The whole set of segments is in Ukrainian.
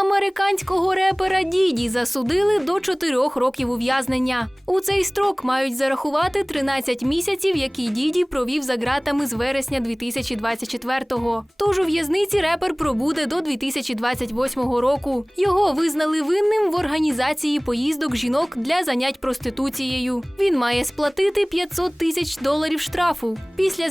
Американського репера Діді засудили до 4 років ув'язнення. У цей строк мають зарахувати 13 місяців, які Діді провів за ґратами з вересня 2024-го. Тож у в'язниці репер пробуде до 2028 року. Його визнали винним в організації поїздок жінок для занять проституцією. Він має сплатити 500 тисяч доларів штрафу. Після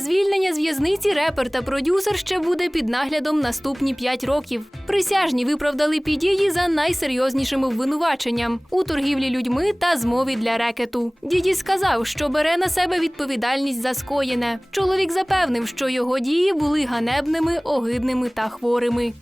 звільнення з в'язниці репер та продюсер ще буде під наглядом наступні 5 років. Присяжні виправдали підії за найсерйознішим обвинуваченням у торгівлі людьми та змові для рекету. Діді сказав, що бере на себе відповідальність за скоєне. Чоловік запевнив, що його дії були ганебними, огидними та хворими.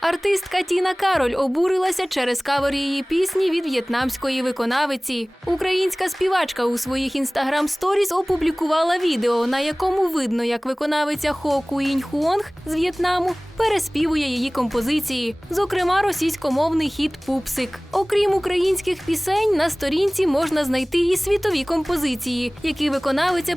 Артистка Тіна Кароль обурилася через кавер її пісні від в'єтнамської виконавиці. Українська співачка у своїх інстаграм сторіс опублікувала відео, на якому видно, як виконавиця Хо Куінь Хуонг з В'єтнаму переспівує її композиції, зокрема російськомовний хіт Пупсик. Окрім українських пісень, на сторінці можна знайти і світові композиції, які виконавиця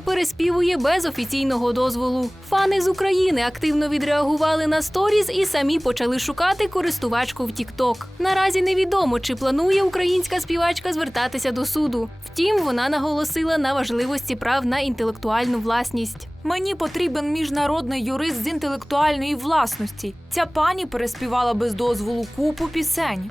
переспівує без офіційного дозволу. Фани з України активно відреагували на сторіс і самі почали шукати користувачку в TikTok. Наразі невідомо, чи планує українська співачка звертатися до суду. Втім, вона наголосила на важливості прав на інтелектуальну власність. Мені потрібен міжнародний юрист з інтелектуальної власності. Ця пані переспівала без дозволу купу пісень.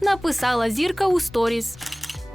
написала зірка у сторіс.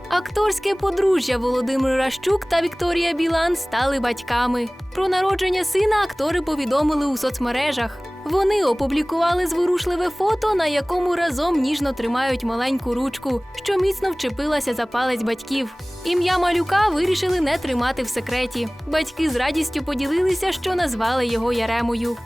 Акторське подружжя Володимир Ращук та Вікторія Білан стали батьками. Про народження сина актори повідомили у соцмережах. Вони опублікували зворушливе фото, на якому разом ніжно тримають маленьку ручку, що міцно вчепилася за палець батьків. Ім'я малюка вирішили не тримати в секреті. Батьки з радістю поділилися, що назвали його Яремою.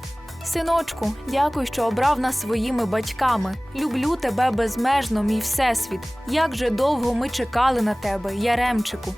Синочку, дякую, що обрав нас своїми батьками. Люблю тебе безмежно, мій всесвіт. Як же довго ми чекали на тебе, Яремчику.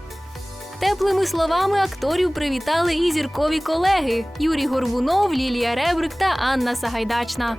Теплими словами акторів привітали і зіркові колеги Юрій Горбунов, Лілія Ребрик та Анна Сагайдачна.